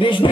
Krishna.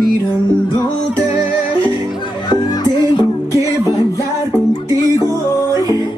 mirándote. Tengo que bailar contigo hoy.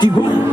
Igual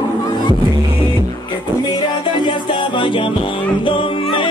que tu mirada ya estaba llamándome.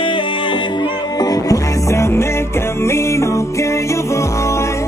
Muéstrame el camino que yo voy.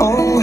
Oh,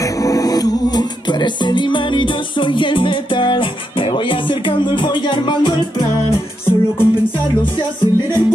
Tú, tú eres el imán y yo soy el metal. Me voy acercando y voy armando el plan. Solo con pensarlo se acelera el